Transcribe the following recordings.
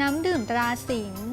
น้ำดื่มตราสิงห์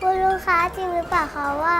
คุณลุงคะจริงหรือเปล่าคะว่า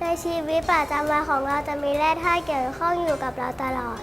ในชีวิตประจำวันของเราจะมีแร่ธาตุเกี่ยวข้องอยู่กับเราตลอด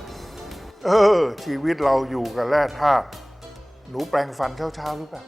เออ ชีวิตเราอยู่กับแร่ธาตุหนูแปรงฟันเช้าๆหรือเปล่า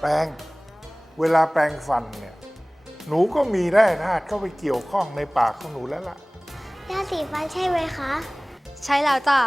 แปรงเวลาแปรงฟันเนี่ย หนูก็มีแร่ธาตุเข้าไปเกี่ยวข้องในปากของหนูแล้วล่ะ ยาสีฟันใช่ไหมคะ ใช่แล้วจ้ะ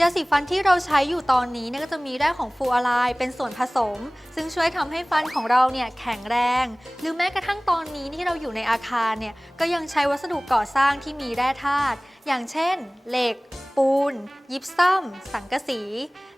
ยาสีฟันที่เราใช้อยู่ตอนนี้เนี่ยก็จะมีแร่ของฟลูออไรด์เป็นส่วนผสม ซึ่งช่วยทำให้ฟันของเราเนี่ยแข็งแรง หรือแม้กระทั่งตอนนี้ที่เราอยู่ในอาคารเนี่ยก็ยังใช้วัสดุก่อสร้างที่มีแร่ธาตุอย่างเช่น เหล็ก ปูน ยิปซัม สังกะสี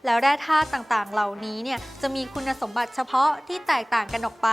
แล้วแร่ธาตุต่างๆ เหล่านี้เนี่ยจะมีคุณสมบัติเฉพาะที่แตกต่างกันออกไป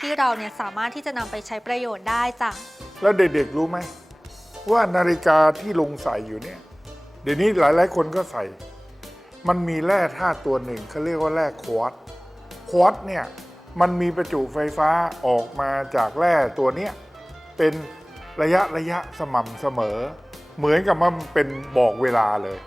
ที่เราเนี่ยสามารถที่จะนำไปใช้ประโยชน์ได้จ้ะแล้วเด็กๆรู้ไหม ว่านาฬิกาที่ลุงใส่อยู่เนี่ยเดี๋ยวนี้หลายๆ คนก็ใส่ มันมีแร่ธาตุตัวหนึ่งเขาเรียกว่าแร่ควอตซ์ควอตซ์เนี่ยมันมีประจุไฟฟ้าออกมาจากแร่ตัวเนี้ยเป็นระยะระยะสม่ำเสมอ เหมือนกับมันเป็นบอกเวลาเลย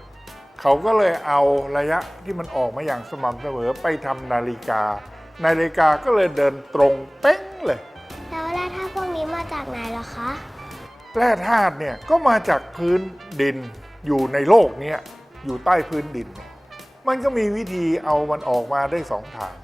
เขาก็เลยเอาระยะที่มันออกมาอย่างสม่ำเสมอไปทำนาฬิกา นาฬิกาก็เลยเดินตรงเป๊ะเลย แล้วแร่ธาตุพวกนี้มาจากไหนเหรอคะแร่ธาตุเนี่ยก็มาจากพื้นดินอยู่ในโลกเนี้ยอยู่ใต้พื้นดินเนี่ยมันก็มีวิธีเอามันออกมาได้สองทาง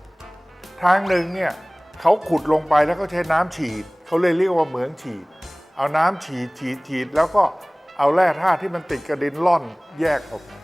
ทางหนึ่งเนี่ยเขาขุดลงไปแล้วก็ใช้น้ำฉีด เขาเลยเรียกว่าเหมืองฉีด เอาน้ำฉีดฉีดฉีดแล้วก็ เอาแร่ธาตุที่มันติดกระดินล่อนแยกออกมา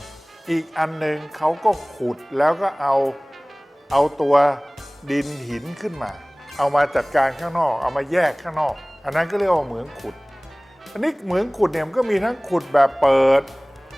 อีกอันหนึ่งเขาก็ขุดแล้วก็เอาเอาตัวดินหินขึ้นมา เอามาจัดการข้างนอก เอามาแยกข้างนอก อันนั้นก็เรียกว่าเหมืองขุด อันนี้เหมืองขุดเนี่ยมันก็มีทั้งขุดแบบเปิด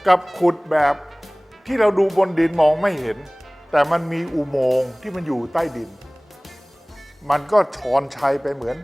กับขุดแบบที่เราดูบนดินมองไม่เห็น แต่มันมีอุโมงค์ที่มันอยู่ใต้ดิน มันก็ชอนชัยไปเหมือน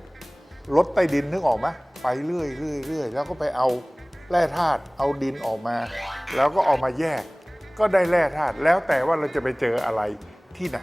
รถใต้ดินนึกออกไหมไปเรื่อยเรื่อยเรื่อยแล้วก็ไปเอา แร่ธาตุเอาดินออกมา แล้วก็เออกมาแยก ก็ได้แร่ธาตุแล้วแต่ว่าเราจะไปเจออะไรที่ไหน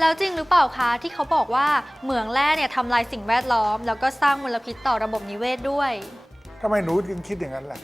แล้วจริงหรือเปล่าคะที่เขาบอกว่าเหมืองแร่เนี่ยทำลายสิ่งแวดล้อม แล้วก็สร้างมลพิษต่อระบบนิเวศด้วยทำไมหนูจึงคิดอย่างนั้นล่ะ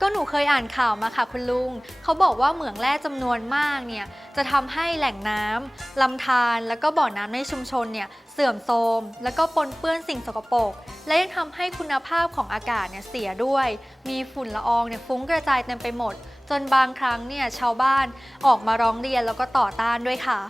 ก็หนูเคยอ่านข่าวมาค่ะคุณลุง เขาบอกว่าเหมืองแร่จำนวนมากเนี่ยจะทำให้แหล่งน้ำลำธารแล้วก็บ่อน้ำในชุมชนเนี่ย เสื่อมโทรมแล้วก็ปนเปื้อนสิ่งสกปรกและยังทำให้คุณภาพของอากาศเนี่ยเสียด้วย มีฝุ่นละอองเนี่ยฟุ้งกระจายเต็มไปหมด จนบางครั้งเนี่ยชาวบ้านออกมาร้องเรียนแล้วก็ต่อต้านด้วยค่ะ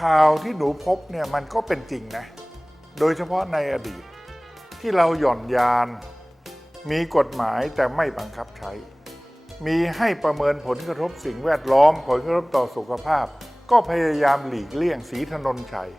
ข่าวที่หนูพบเนี่ยมันก็เป็นจริงนะ โดยเฉพาะในอดีต ที่เราหย่อนยาน มีกฎหมายแต่ไม่บังคับใช้ มีให้ประเมินผลกระทบสิ่งแวดล้อมผลกระทบต่อสุขภาพ ก็พยายามหลีกเลี่ยงสีถนนชัย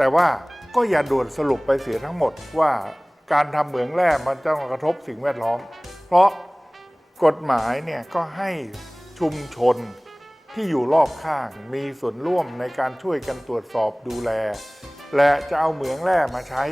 แต่ว่าก็อย่าด่วนสรุปไปเสียทั้งหมดว่าการทำเหมืองแร่มันจะกระทบสิ่งแวดล้อม เพราะกฎหมายเนี่ยก็ให้ชุมชนที่อยู่รอบข้างมีส่วนร่วมในการช่วยกันตรวจสอบดูแล และจะเอาเหมืองแร่มาใช้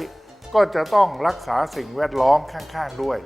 ก็จะต้องรักษาสิ่งแวดล้อมข้างๆด้วย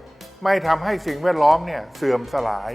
ไม่ทำให้สิ่งแวดล้อมเนี่ยเสื่อมสลาย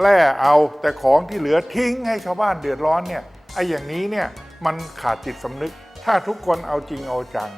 แร่เอาแต่ของที่เหลือทิ้งให้ชาวบ้านเดือดร้อนเนี่ยไอ้อย่างนี้เนี่ยมันขาดจิตสำนึก ถ้าทุกคนเอาจริงเอาจัง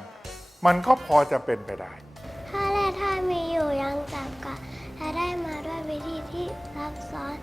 มันก็พอจะเป็นไปได้ ถ้าแร่ธาตุมีอยู่ยังจำกัดและได้มาด้วยวิธีที่ซับซ้อน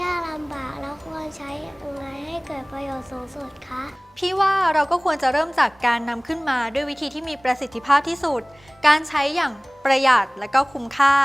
ยากลำบากแล้วควรใช้ยังไงให้เกิดประโยชน์สูงสุดคะ พี่ว่าเราก็ควรจะเริ่มจากการนำขึ้นมาด้วยวิธีที่มีประสิทธิภาพที่สุด การใช้อย่างประหยัดและก็คุ้มค่า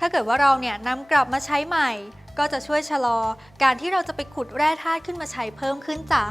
ถ้าเกิดว่าเราเนี่ยนำกลับมาใช้ใหม่ ก็จะช่วยชะลอ การที่เราจะไปขุดแร่ธาตุขึ้นมาใช้เพิ่มขึ้นจ้ะ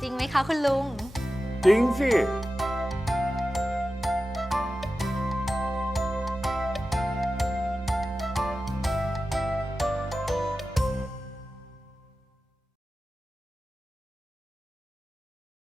จริงไหมคะคุณลุง จริงสิ